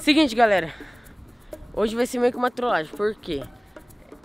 Seguinte, galera. Hoje vai ser meio que uma trollagem. Por quê?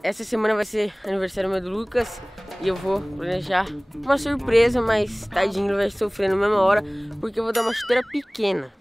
Essa semana vai ser aniversário meu do Lucas. E eu vou planejar uma surpresa, mas tadinho ele vai sofrer na mesma hora. Porque eu vou dar uma chuteira pequena.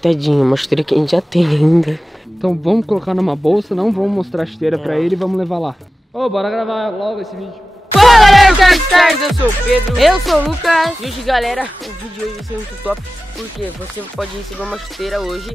Tadinho, uma chuteira que a gente já tem ainda. Então vamos colocar numa bolsa, não vamos mostrar a chuteira pra ele e vamos levar lá. Ô, bora gravar logo esse vídeo. Fala galera, Darkstarz, eu sou o Pedro. Eu sou o Lucas. E hoje, galera, o vídeo de hoje vai ser muito top. Porque você pode receber uma chuteira hoje.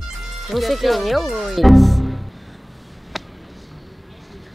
Você quem? Eu ou eles?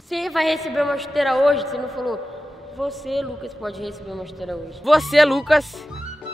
Você vai receber uma chuteira hoje? Você não falou. Você, Lucas, pode receber uma chuteira hoje. Você, Lucas,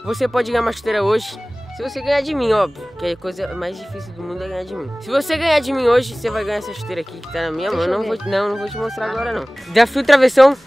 você pode ganhar uma chuteira hoje. Se você ganhar de mim, óbvio, que a coisa mais difícil do mundo é ganhar de mim. Se você ganhar de mim hoje, você vai ganhar essa chuteira aqui que tá na minha Deixa mão. Não vou, não, não vou te mostrar agora não. Desafio travessão,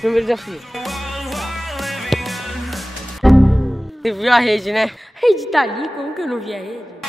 primeiro desafio. Você viu a rede, né? A rede tá ali, como que eu não vi a rede?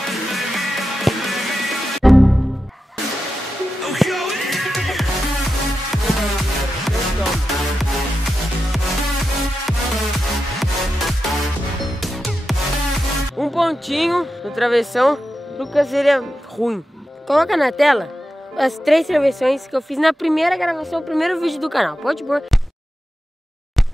Um pontinho no travessão. Lucas, ele é ruim. Coloca na tela as três travessões que eu fiz na primeira gravação, o primeiro vídeo do canal. Pode pôr.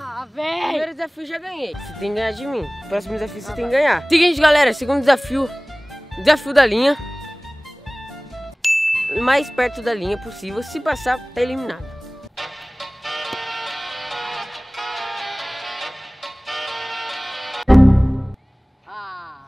Ah, velho! Primeiro desafio já ganhei. Você tem que ganhar de mim. Próximo desafio você tem que ganhar. Seguinte, galera. Segundo desafio. Desafio da linha. Mais perto da linha possível. Se passar, tá eliminado.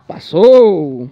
Passou!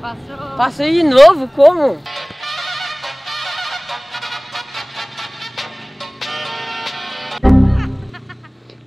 Passou. Passou de novo? Como?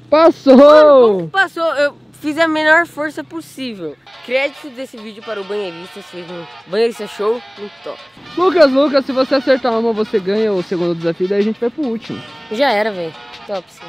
Passou! Como passou? Eu fiz a menor força possível. Crédito desse vídeo para o banheirista. Fez um banheirista show muito top. Lucas, Lucas, se você acertar uma, você ganha o segundo desafio, daí a gente vai pro último. Já era, velho. Top, sim.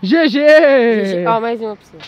GG! Ó, mais uma pra você.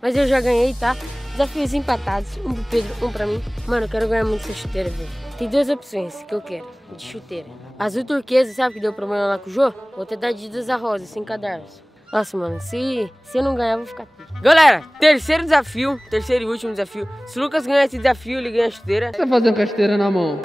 Mas eu já ganhei, tá? Desafios empatados. Um pro Pedro, um pra mim. Mano, eu quero ganhar muito essa chuteira, velho. Tem duas opções que eu quero de chuteira. Azul turquesa, sabe que deu problema lá com o Jô? Outra da Adidas a rosa, sem cadarço. Nossa, mano, se, se eu não ganhar, eu vou ficar triste. Galera, terceiro desafio, terceiro e último desafio. Se o Lucas ganhar esse desafio, ele ganha a chuteira. Você tá fazendo com a chuteira na mão?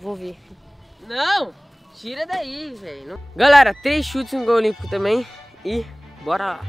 Vou ver. Não! Tira daí, velho. Não- Galera, três chutes no gol olímpico também. E bora lá.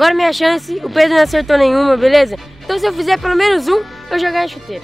Agora minha chance, o Pedro não acertou nenhuma, beleza? Então se eu fizer pelo menos um, eu já a chuteira.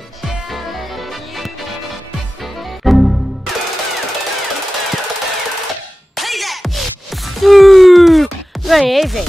Uh, ganhei, velho.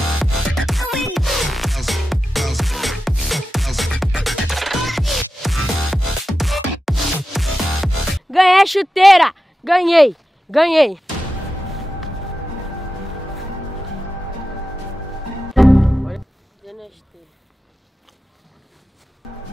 Ganhei a chuteira! Ganhei! Ganhei!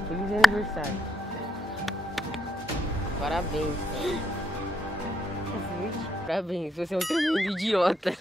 Feliz aniversário. Parabéns. Parabéns, você é um tremendo idiota.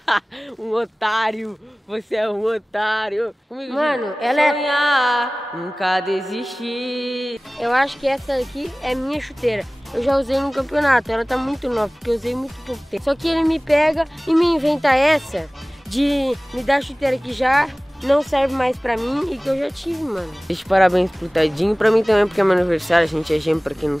um otário. Você é um otário. Comigo, Mano, junto. ela é- Sonhar, nunca desistir. Eu acho que essa aqui é minha chuteira. Eu já usei no campeonato, ela tá muito nova, porque eu usei muito pouco tempo. Só que ele me pega e me inventa essa de me dar chuteira que já não serve mais pra mim e que eu já tive, mano. Deixa parabéns pro Tadinho, pra mim também, porque é meu aniversário, a gente é gêmeo pra quem não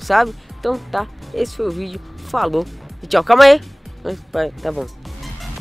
sabe. Então tá, esse foi o vídeo, falou e tchau. Calma aí, tá bom.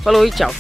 Falou e tchau.